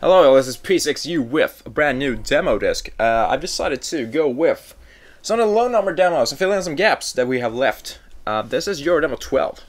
Hello, this is PSeXu with a brand new demo disc. Uh, I've decided to go with some of the low number demos and fill in some gaps that we have left. Uh, this is Euro Demo 12.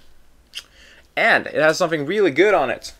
And it has something really good on it.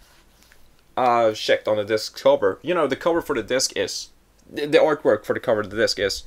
Uh, checked on the disc cover. You know, the cover for the disc is, the, the artwork for the cover of the disc is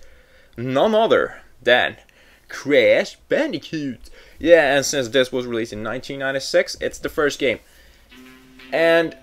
none other than Crash Bandicoot. Yeah, and since this was released in 1996, it's the first game. And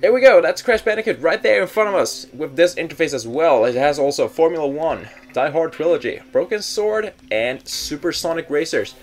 there we go, that's Crash Bandicoot right there in front of us with this interface as well. It has also Formula 1, Die Hard Trilogy, Broken Sword, and Supersonic Racers.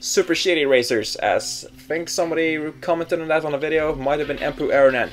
Super Shitty Racers, as I think somebody commented on that on a video, might have been Empu Aranen.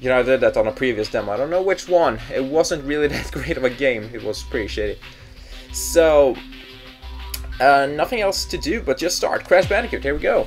You know, I did that on a previous demo, I don't know which one. It wasn't really that great of a game, it was pretty shitty. So, uh, nothing else to do but just start. Crash Bandicoot, here we go.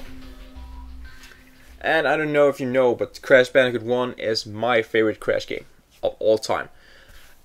And I don't know if you know, but Crash Bandicoot 1 is my favorite Crash game of all time.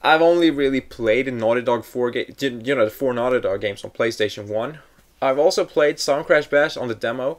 I've only really played Naughty Dog 4 game, you know, the four Naughty Dog games on PlayStation 1. I've also played some Crash Bash on the demo,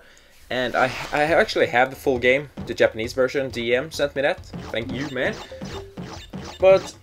and I, I actually have the full game, the Japanese version. DM sent me that. Thank you, man. But,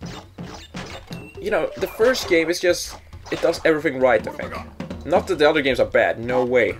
you know, the first game is just, it does everything right, I think. Not that the other games are bad, no way.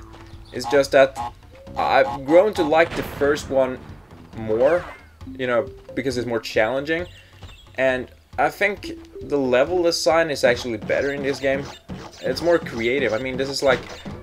It's just that I've grown to like the first one more, you know, because it's more challenging. And I think the level design is actually better in this game. It's more creative. I mean, this is like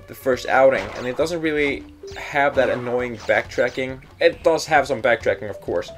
the first outing, and it doesn't really have that annoying backtracking. It does have some backtracking, of course.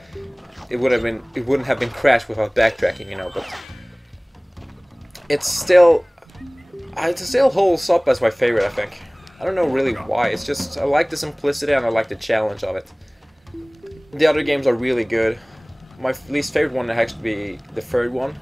It would have been, it wouldn't have been Crash without backtracking, you know. But it's still, uh, it still holds up as my favorite, I think. I don't know really why. It's just I like the simplicity and I like the challenge of it. The other games are really good. My least favorite one has to be the third one.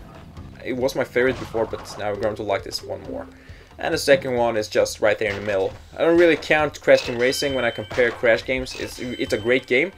It was my favorite before, but now I've grown to like this one more. And the second one is just right there in the middle. I don't really count Crash Team Racing when I compare Crash games. It's it's a great game,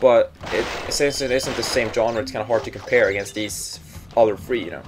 but it, since it isn't the same genre, it's kind of hard to compare against these other three, you know.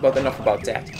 But enough about that.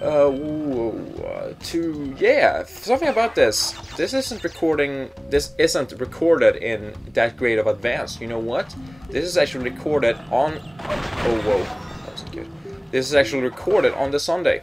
Uh, to yeah, something about this. This isn't recording. This isn't recorded in that great of advance. You know what? This is actually recorded on. Oh whoa, that was good. This is actually recorded on the Sunday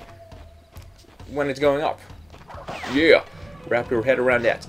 when it's going up. Yeah, wrap your head around that.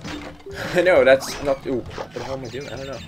no, that's not. Ooh, what the hell am I doing? I don't know.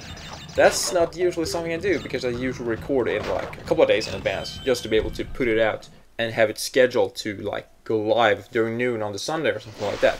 That's not usually something I do because I usually record it like a couple of days in advance just to be able to put it out and have it scheduled to like go live during noon on the Sunday or something like that.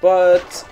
But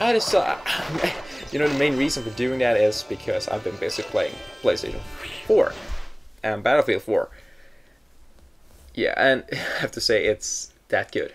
I decided, you know, the main reason for doing that is because I've been busy playing PlayStation 4 and Battlefield 4. Yeah, and I have to say it's that good.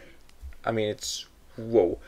I mean, it's whoa.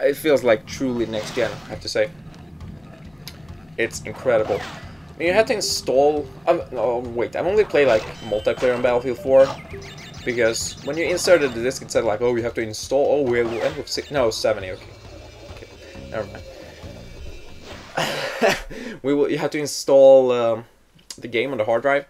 It feels like truly next gen. I have to say, it's incredible you have to install... Oh, wait, I've only played, like, multiplayer on Battlefield 4. Because when you inserted the disc, it said, like, oh, you have to install... Oh, we will end with... Six, no, 70, okay. Okay, never mind. we will, you have to install um, the game on the hard drive.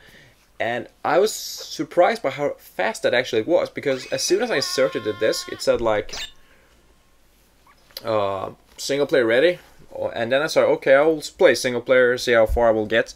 And I was surprised by how fast that actually was. Because as soon as I inserted the disc, it said, like... Uh, single player ready and then I said, okay, I'll play single player, see how far I will get.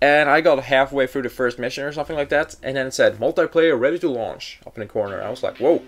And I got halfway through the first mission or something like that, and then it said multiplayer ready to launch up in the corner. I was like, whoa,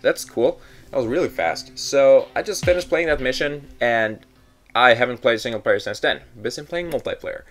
that's cool. That was really fast. So I just finished playing that mission, and I haven't played single player since then. Busy playing multiplayer,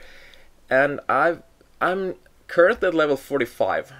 and I've I'm currently at level 45,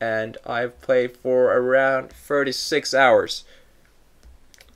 and I've played for around 36 hours.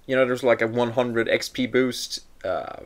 You know, there's like a 100 XP boost uh,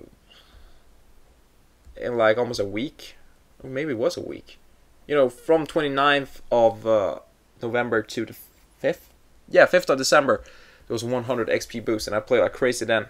in like almost a week. Or maybe it was a week. You know, from 29th of uh, November to the 5th. Yeah, 5th of December. There was 100 XP boost, and I played like crazy then.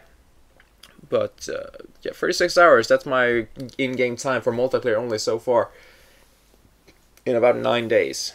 But uh, yeah, 36 hours. That's my in-game time for multiplayer only so far. In about nine days.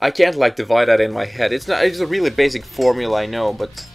I can't like divide that in my head. It's not. It's a really basic formula, I know, but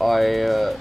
I uh,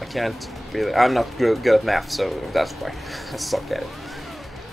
I can't really. I'm not good at math, so that's why I suck at it.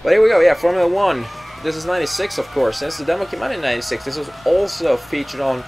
But here we go. Yeah, Formula One. This is 96, of course. Since the demo came out in 96, this was also featured on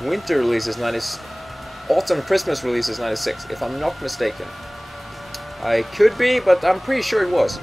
winter releases 96, autumn Christmas releases 96, if I'm not mistaken. I could be, but I'm pretty sure it was.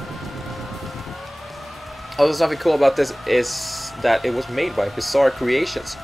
Also, something cool about this is that it was made by Bizarre Creations,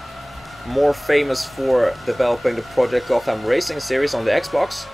more famous for developing the Project Gotham Racing series on the Xbox.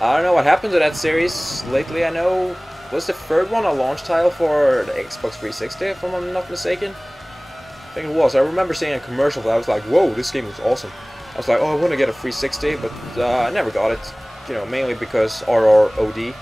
I don't know what happened to that series lately. I know was the third one a launch title for the Xbox 360, if I'm not mistaken. I think it was. I remember seeing a commercial that I was like, whoa, this game was awesome. I was like, oh, I want to get a 360, but uh, I never got it. You know, mainly because RROD.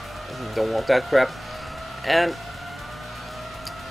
Don't want that crap. And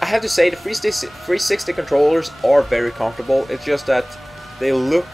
I have to say, the 360 controllers are very comfortable. It's just that they look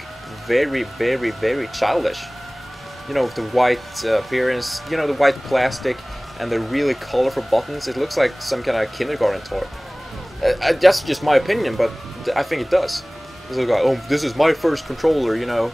very, very, very childish. You know, the white uh, appearance, you know, the white plastic and the really colorful buttons. It looks like some kind of kindergarten toy. Uh, uh that's just my opinion, but I think it does. It's like, oh, this is my first controller, you know,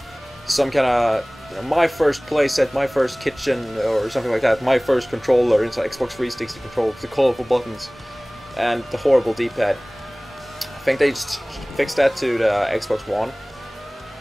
some kind of you know, my first playset, my first kitchen, or something like that. My first controller inside Xbox 360 controller the colorful buttons and the horrible D-pad. I think they just fixed that to the Xbox One.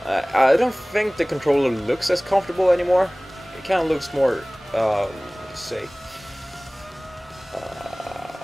Uh, I don't think the controller looks as comfortable anymore. It kind of looks more, uh, let's say, uh,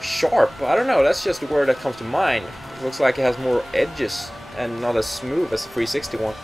sharp. I don't know, that's just the word that comes to mind. It looks like it has more edges and not as smooth as the 360 one.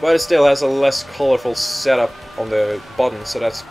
But it still has a less colorful setup on the button, so that's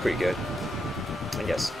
pretty good, I guess.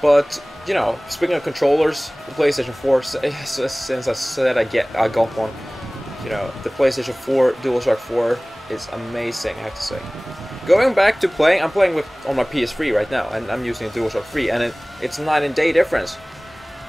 But you know, speaking of controllers, the PlayStation 4, eh, since I said I get I got one, you know, the PlayStation 4 DualShock 4 is amazing, I have to say. Going back to playing, I'm playing with on my PS3 right now, and I'm using a DualShock 3, and it, it's night and day difference.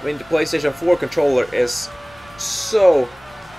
I mean, the PlayStation 4 controller is so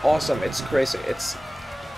awesome, it's crazy. It's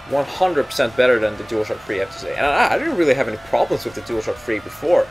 100% better than the DualShock 3, I have to say. And I, I didn't really have any problems with the DualShock 3 before.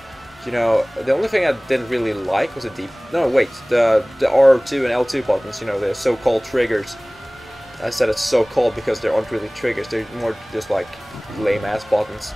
You know, the only thing I didn't really like was the deep... No, wait, the, the R2 and L2 buttons, you know, the so-called triggers. I said it's so-called because they aren't really triggers, they're more just like lame-ass buttons.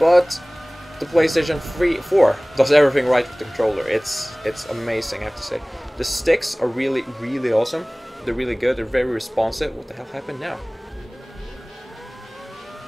But the PlayStation 3, 4 does everything right with the controller. It's it's amazing, I have to say. The sticks are really, really awesome. They're really good, they're very responsive. What the hell happened now?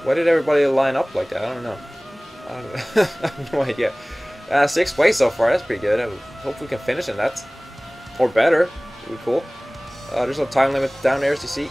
Why did everybody line up like that? I don't know. no idea. Uh, sixth place so far, that's pretty good. I hope we can finish in that. Or better. Would be cool. Uh, there's no time limit down there as you see.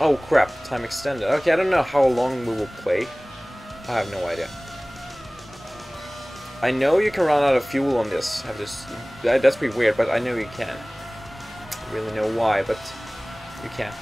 Oh crap, time extended. Okay, I don't know how long we will play. I have no idea. I know you can run out of fuel on this. Have this. That, that's pretty weird, but I know you can. I really know why, but you can.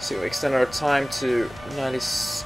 So we extend our time to 90,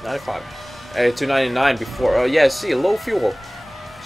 95. Uh, to 99 before. Oh, uh, yeah, see, low fuel.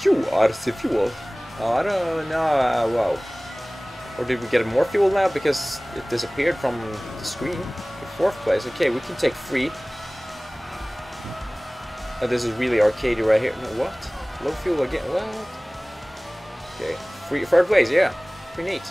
You are the fuel. Uh, I don't know. Uh, wow. Or did we get more fuel now because it disappeared from the screen? The fourth place. Okay, we can take three. Oh, this is really arcadey right here. What? Low fuel again? What? Okay, free, third place, yeah. Pretty neat.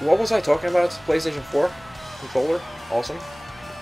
What was I talking about? PlayStation 4 controller? Awesome.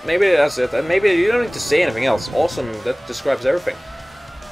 Maybe that's it. And maybe you don't need to say anything else. Awesome, that describes everything.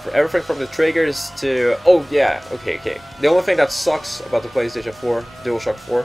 For everything from the triggers to... Oh, yeah, okay, okay. The only thing that sucks about the PlayStation 4, DualShock 4,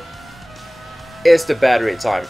is the battery time.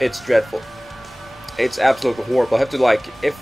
It's dreadful. It's absolutely horrible. I have to, like, if...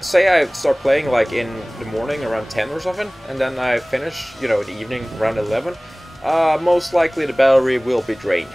Say I start playing, like, in the morning around 10 or something, and then I finish, you know, in the evening around 11, uh, most likely the battery will be drained.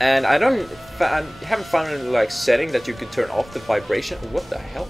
And I don't, I haven't found any like setting that you could turn off the vibration. What the hell?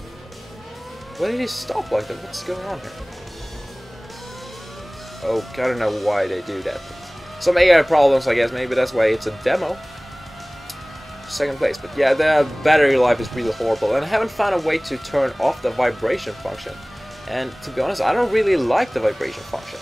Why did he stop like that? What's going on here? Oh, I don't know why they do that. Some AI problems, I guess. Maybe that's why it's a demo. Second place. But yeah, the battery life is really horrible. And I haven't found a way to turn off the vibration function. And to be honest, I don't really like the vibration function.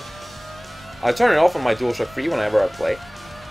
I turn it off on my DualShock 3 whenever I play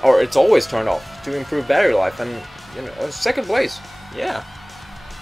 or it's always turned off to improve battery life and you know second place. Yeah.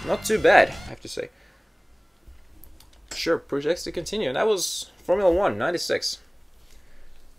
Not too bad I have to say. Sure projects to continue. And that was Formula 1 96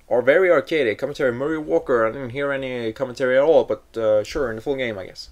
or very arcade commentary Murray Walker. I didn't hear any commentary at all but uh, sure in the full game I guess.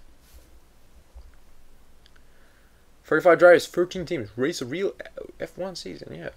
35 drivers 13 teams. Race a real F1 season yeah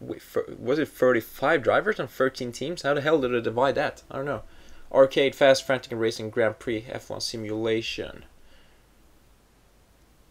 was it 35 drivers and 13 teams? How the hell did they divide that? I don't know. Arcade, Fast, Frantic, Racing Grand Prix F1 Simulation.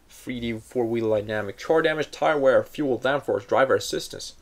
3D four-wheel dynamic. Char damage, tire wear, fuel, downforce, driver assistance.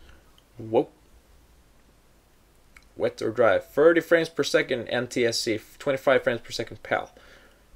Whoa. Wet or dry. 30 frames per second NTSC, 25 frames per second PAL.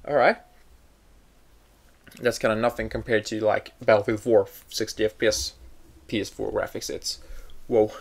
Alright. That's kind of nothing compared to like Battlefield 4, 60 FPS PS4 graphics. It's whoa.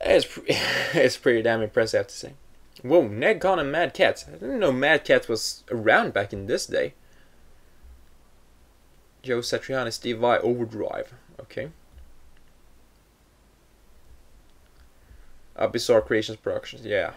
It's, it's pretty damn impressive, I have to say. Whoa, Negcon and Mad Catz. I didn't know Mad Catz was around back in this day. Joe Satriani, Steve Vai, Overdrive. Okay. Uh, Bizarre Creations Productions, yeah.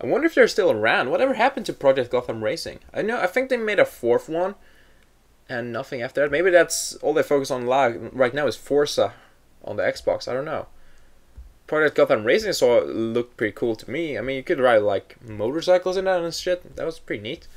I wonder if they're still around. Whatever happened to Project Gotham Racing? I know. I think they made a fourth one, and nothing after that. Maybe that's all they focus on right now is Forza on the Xbox. I don't know. Project Gotham Racing saw looked pretty cool to me. I mean, you could ride like motorcycles in that and shit. That was pretty neat.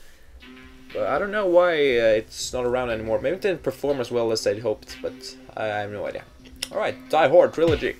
But I don't know why uh, it's not around anymore. Maybe it didn't perform as well as they'd hoped, but I, have no idea. Alright, Die Hard Trilogy.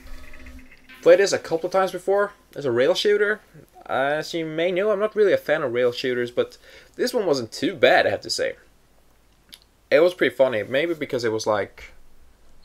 Played this a couple times before as a rail shooter. As you may know, I'm not really a fan of rail shooters, but this one wasn't too bad, I have to say. It was pretty funny, maybe because it was like,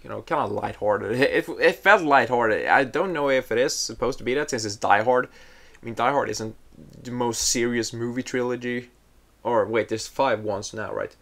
you know, kind of lighthearted. It, it felt lighthearted. I don't know if it is supposed to be that since it's Die Hard. I mean, Die Hard isn't the most serious movie trilogy. Or wait, there's five ones now, right?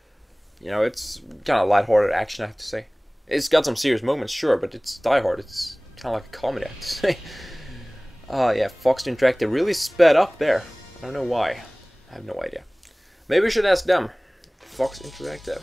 You know, it's kind of lighthearted action, I have to say. It's got some serious moments, sure, but it's Die Hard. It's kind of like a comedy, I have to say. Uh, yeah, Fox Interactive really sped up there. I don't know why. I have no idea. Maybe we should ask them. Fox Interactive.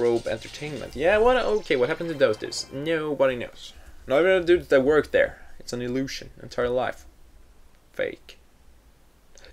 Probe Entertainment. Yeah, what? Okay, what happened to those dudes? Nobody knows. Not even the dudes that work there. It's an illusion. Entire life. Fake.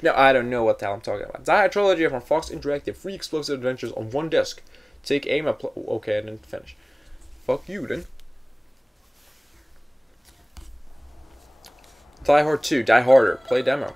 No, I don't know what the hell I'm talking about. Die Trilogy from Fox Interactive. Free explosive adventures on one disc. Take aim at... Okay, I didn't finish. Fuck you, then. Die Hard 2, Die Harder, play demo.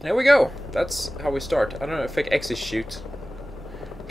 There we go. That's how we start. I don't know if I X is shoot.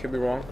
Could be wrong.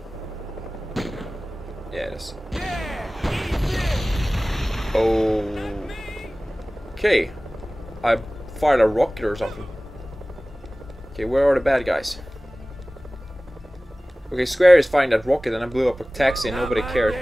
Yeah, it is. Oh. Okay. I fired a rocket or something. Okay, where are the bad guys? Okay, Square is firing that rocket and I blew up a taxi and nobody cared.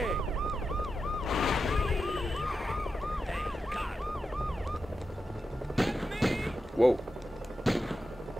Whoa.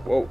Whoa.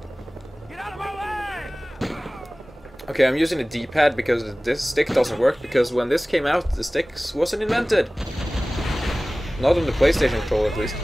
Okay, I'm using a D-pad because this stick doesn't work, because when this came out, the sticks wasn't invented. Not on the PlayStation controller, at least.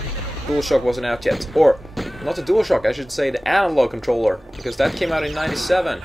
DualShock wasn't out yet. Or, not the DualShock, I should say the analog controller, because that came out in 97.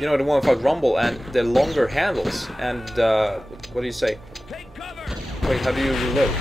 You know, the one without rumble and the longer handles. And, uh, what do you say? Wait, how do you reload?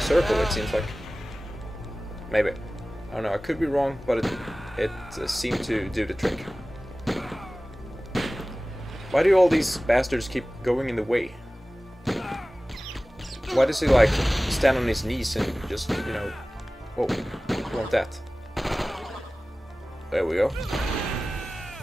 Circle, it seems like. Maybe. I don't know, I could be wrong, but it, it uh, seemed to do the trick. Why do all these bastards keep going in the way? Why does he, like, stand on his knees and just, you know... Whoa, want that. There we go.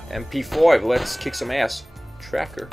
MP5, let's kick some ass. Tracker.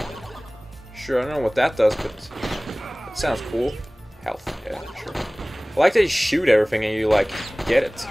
Sure, I don't know what that does, but it sounds cool. Health, yeah, sure. I like that you shoot everything and you, like, get it.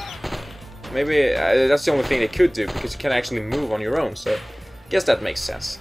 Maybe uh, that's the only thing they could do, because you can actually move on your own, so... I guess that makes sense.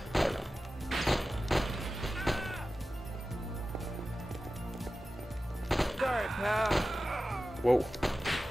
Whoa.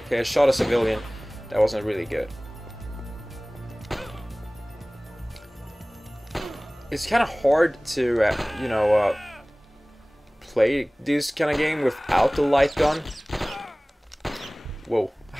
Okay, I shot a civilian. That wasn't really good. It's kind of hard to, uh, you know, uh, play this kind of game without the light gun.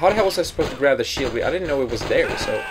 How the hell was I supposed to grab the shield? I didn't know it was there, so...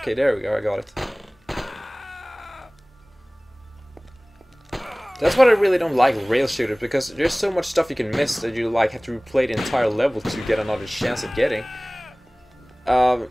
Okay, there we go, I got it. That's what I really don't like rail shooters, because there's so much stuff you can miss that you like have to replay the entire level to get another chance at getting. Um,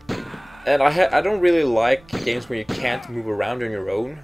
and I, I don't really like games where you can't move around on your own.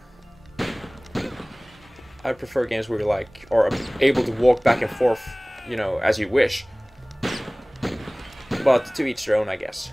I prefer games where you like are able to walk back and forth, you know, as you wish. But to each their own, I guess.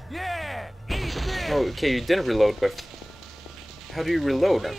Oh, okay, you didn't reload with. How do you reload then?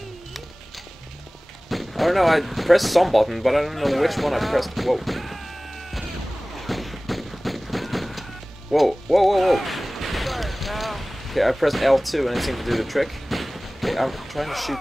I don't know. I pressed some button, but I don't know which one I pressed. Whoa. Whoa, whoa, whoa, whoa. Okay, I pressed L2 and it seemed to do the trick. Okay, I'm trying to shoot...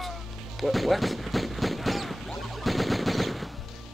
What? What?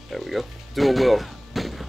There we go. Dual wheel.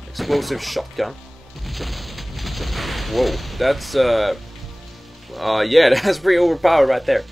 Explosive shotgun. Whoa, that's, uh... Uh, yeah, that's pretty overpowered right there.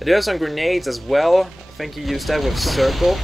I do have some grenades as well. I think he used that with circle.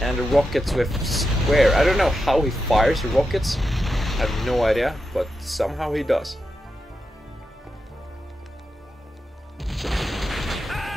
And the rockets with square. I don't know how he fires the rockets. I have no idea, but somehow he does.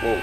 Whoa.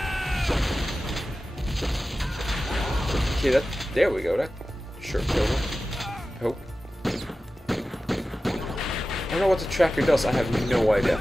Okay, that there we go. That sure killed him. Don't know what the tracker does. I have no idea.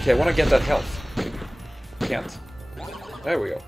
Okay, I want to get that health. Can't. There we go.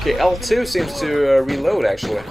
Okay, L2 seems to uh, reload, actually.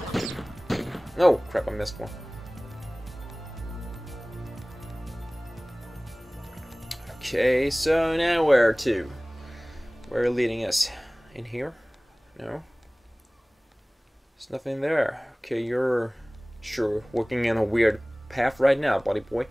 No, crap, I missed one. Okay, so now where to? Where are leading us? In here? No. There's nothing there. Okay, you're sure walking in a weird path right now, buddy boy.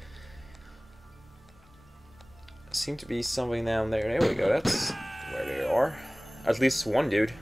Seem to be something down there. There we go, that's where they are. At least one dude.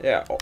Yeah. Oh.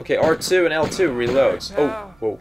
Okay, R2 and L2 reloads. Oh, whoa.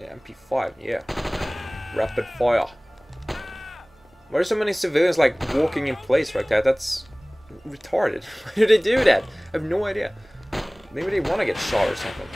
Yeah, MP5, yeah. Rapid fire. Why are so many civilians like walking in place like that? That's retarded. Why do they do that? I have no idea. Maybe they want to get shot or something.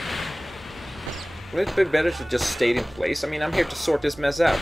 Would it be better to just stay in place? I mean, I'm here to sort this mess out.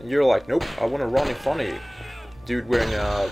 And you're like, nope, I want to run in front of you. Dude wearing a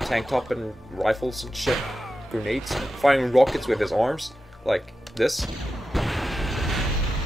tank top and rifles and shit. Grenades. Firing rockets with his arms. Like this.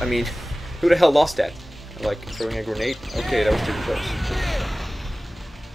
I mean, who the hell lost that? Like throwing a grenade? Okay, that was too close.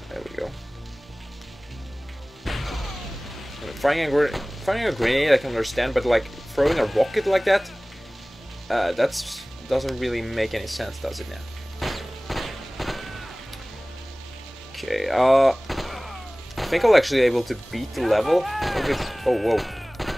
There we go. Firing a, firing a grenade I can understand, but like throwing a rocket like that? Uh, that's doesn't really make any sense, does it now? Okay, uh think I'll actually be able to beat the level. Okay. Oh, whoa.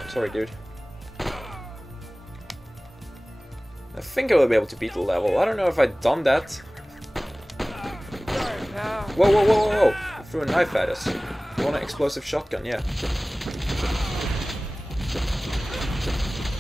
Sorry, dude. I think I will be able to beat the level. I don't know if I've done that. Whoa, whoa, whoa, whoa, whoa. Threw a knife at us. You want an explosive shotgun? Yeah.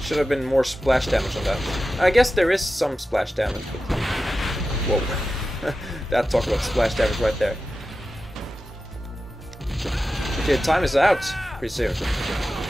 Should have been more splash damage on that. I guess there is some splash damage, but... Whoa. that talk about splash damage right there. Okay, time is out pretty soon.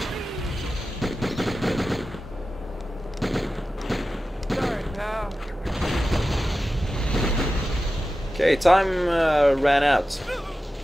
Okay, time uh, ran out.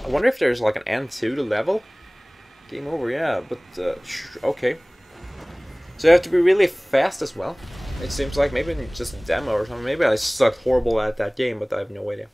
I wonder if there's like an end to the level? Game over, yeah, but uh, okay. So you have to be really fast as well. It seems like maybe just a demo or something. Maybe I sucked horrible at that game, but I have no idea.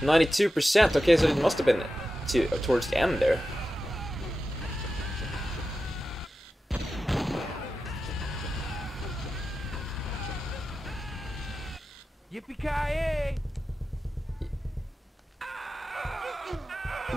92%, okay, so it must have been to, towards the end there.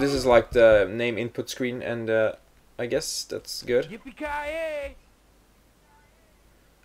This is like the name input screen, and uh, I guess that's good.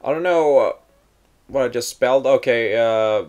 I don't know uh, what I just spelled. Okay, uh,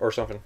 or something.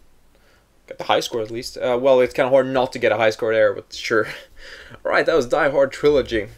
Got the high score at least. Uh, well, it's kind of hard not to get a high score there, but sure. Alright, that was Die Hard Trilogy.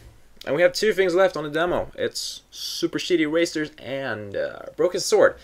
And we have two things left on the demo. It's Super Shitty Racers and uh, Broken Sword.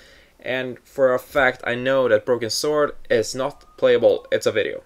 And for a fact, I know that Broken Sword is not playable, it's a video.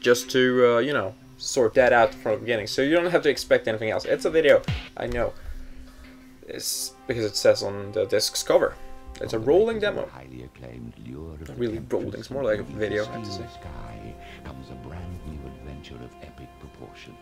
Just to, uh, you know, sort that out from the beginning. So you don't have to expect anything else. It's a video, I know. It's because it says on the disc's cover. It's a rolling demo. Really rolling. It's more like a video, I have to say. Sky comes a brand new adventure of epic proportions.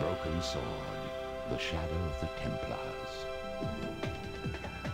Broken Sword, the shadow of the Templars.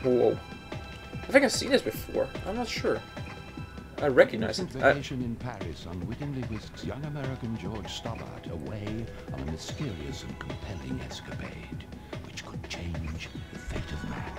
Whoa. I think I've seen this before. I'm not sure. I recognize it. recent I, in Paris unwittingly whisks young American George Stobbart away on a mysterious and compelling escapade, which could change the fate of man.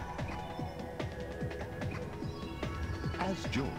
As George,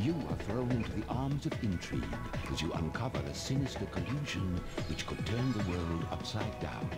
you are thrown into the arms of intrigue as you uncover a sinister collusion which could turn the world upside down.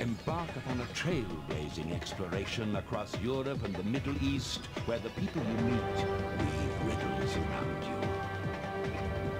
Embark upon a trailblazing exploration across Europe and the Middle East, where the people you meet weave riddles around you.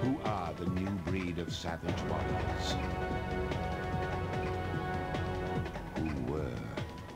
Who are the new breed of savage warriors? Who were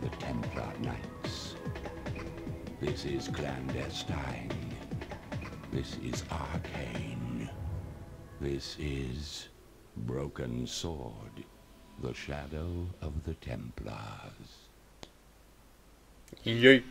the Templar Knights? This is clandestine. This is arcane. This is Broken Sword, the shadow of the Templars. Yay.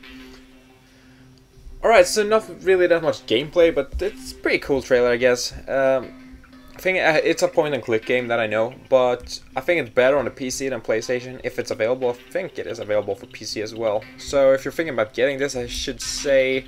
Alright, so not really that much gameplay, but it's a pretty cool trailer, I guess. Um, I think uh, it's a point-and-click game that I know, but I think it's better on the PC than PlayStation. If it's available, I think it is available for PC as well. So if you're thinking about getting this, I should say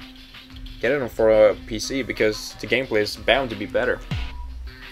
get it for a PC, because the gameplay is bound to be better.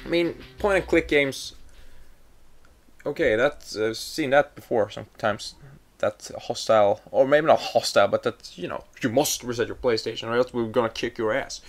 I mean, point-and-click games... Okay, that's I've seen that before sometimes that hostile, or maybe not hostile, but that, you know, you must reset your PlayStation or else we're gonna kick your ass.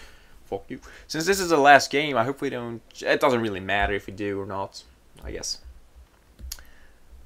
Fuck you. Since this is the last game, I hope we don't, it doesn't really matter if we do or not, I guess.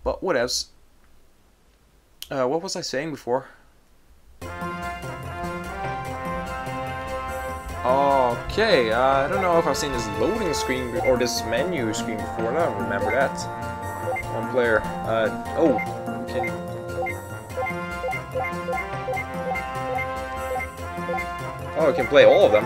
But what else? Uh, what was I saying before? Okay, uh, I don't know if I've seen this loading screen or this menu screen before. I don't remember that. One player. Uh, oh, we can Oh, I can play all of them.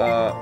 Uh,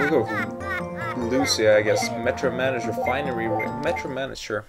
we'll go with Lu- Lucia, I guess. Metro Manager, Refinery, Metro Manager.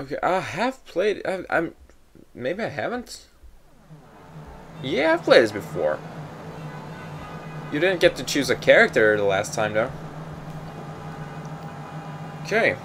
Okay, I have played. I, I'm. Maybe I haven't. Yeah, I've played this before. You didn't get to choose a character the last time, though. Okay.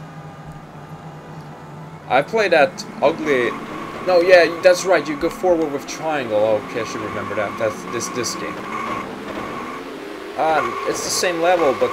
I played that ugly. No, yeah, that's right. You go forward with triangle. Okay, I should remember that. That's this this game. Um, it's the same level, but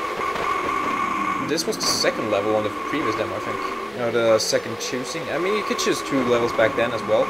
this was the second level on the previous demo, I think. You know, the second choosing. I mean, you could choose two levels back then as well,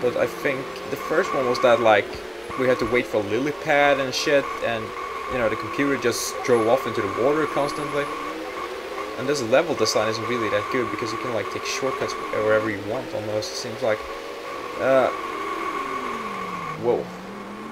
but I think the first one was that like we had to wait for lily pad and shit, and you know the computer just drove off into the water constantly. And this level design isn't really that good because you can like take shortcuts wherever you want almost, it seems like. Uh, whoa.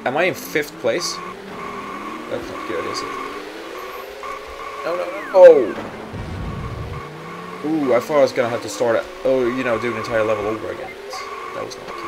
Am I in fifth place? That's not good, is it? No, no, no. Oh! Ooh, I thought I was gonna have to start. Oh, you know, do an entire level over again. That was not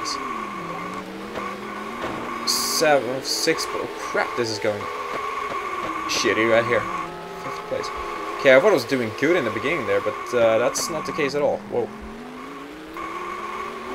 Seven, six, oh crap, this is going shitty right here. Fifth place. Okay, I thought I was doing good in the beginning there, but uh, that's not the case at all. Whoa.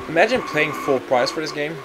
Imagine playing full price for this game.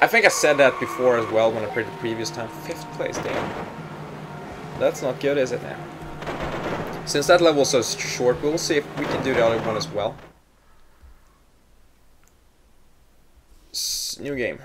I think I said that before as well when I played the previous time. Fifth place, damn. That's not good, is it now? Since that level was so short, we'll see if we can do the other one as well. New game.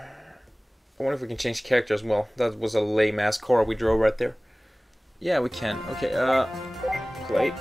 I wonder if we can change character as well. That was a lame ass car we drove right there. Yeah, we can. Okay, uh, play.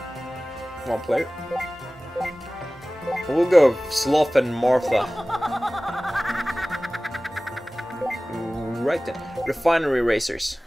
One player. We'll go Sloth and Martha. Right then. Refinery Racers.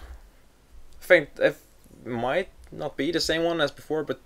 I think it might not be the same one as before, but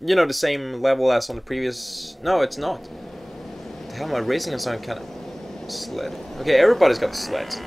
you know, the same level as on the previous. No, it's not. The hell am I racing on some kind of sled? Okay, everybody's got sleds.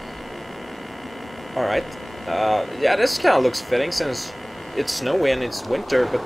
Alright. Uh, yeah, this kind of looks fitting since it's snowy and it's winter, but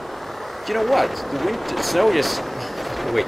you know what? The winter snow just wait.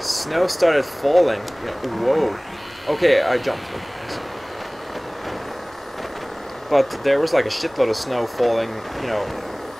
Snow started falling. Yeah, whoa. Okay, I jumped. But there was like a shitload of snow falling, you know,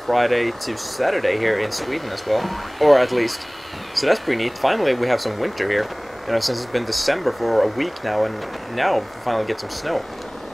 Friday to Saturday here in Sweden as well, or at least. So that's pretty neat. Finally, we have some winter here. You know, since it's been December for a week now, and now finally get some snow.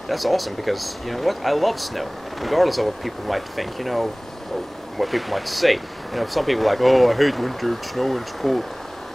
That's awesome because you know what? I love snow, regardless of what people might think. You know, or what people might say. You know, some people are like, oh, I hate winter, it's snow and it's cold.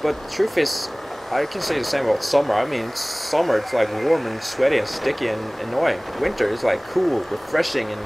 But truth is, I can say the same about summer. I mean, summer it's like warm and sweaty and sticky and annoying. Winter is like cool, refreshing, and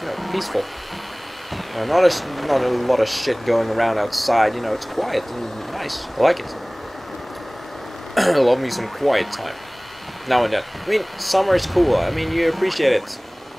you know peaceful. Uh, not a not a lot of shit going around outside. You know, it's quiet and nice. I like it. Love me some quiet time now and then. I mean, summer is cool. I mean, you appreciate it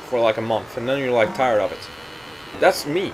for like a month, and then you're like tired of it. That's me.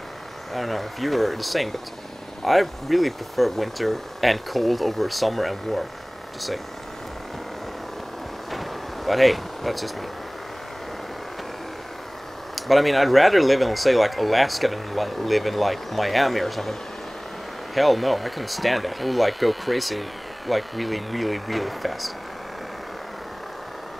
I don't know if you are the same, but I really prefer winter and cold over summer and warm. to say. But hey, that's just me. But I mean, I'd rather live in, say, like Alaska than like, live in like Miami or something. Hell no, I couldn't stand that. It would like go crazy, like really, really, really fast.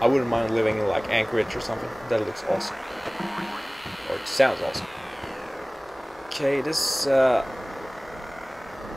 I wouldn't mind living in like Anchorage or something. That looks awesome. Or it sounds awesome. Okay, this uh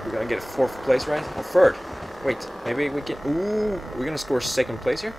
we're gonna get a fourth place, right? Or third. Wait, maybe we can ooh we're gonna score second place here?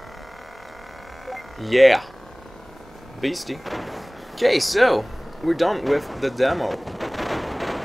Yeah. Beastie. Okay, so we're done with the demo.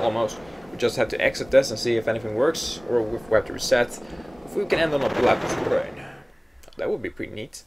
Almost. Just have to exit this and see if anything works, or if we have to reset. If we can end on a black screen. That would be pretty neat.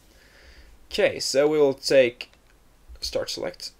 Okay, so we'll take start select.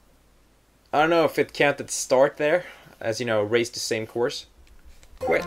I don't know if it counted start there, as you know, race the same course. Quit.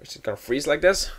Is it gonna freeze like this?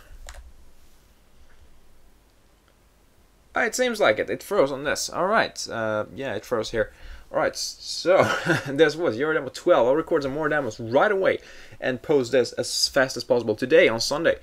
Oh, it seems like it. It froze on this. Alright, uh, yeah, it froze here. Alright, so this was Euro demo 12. I'll record some more demos right away and post this as fast as possible today on Sunday.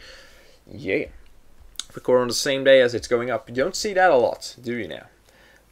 Yeah. Record on the same day as it's going up. You don't see that a lot, do you now?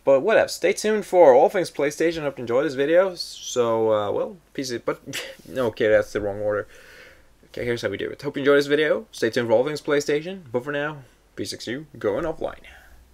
But whatever, stay tuned for all things PlayStation. Hope you enjoy this video. So, uh, well, peace. But, okay, that's the wrong order. Okay, here's how we do it. Hope you enjoy this video. Stay tuned for all things PlayStation. But for now, PSeXu going offline.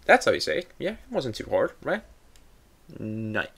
That's how you say it. Yeah, it wasn't too hard, right? Night.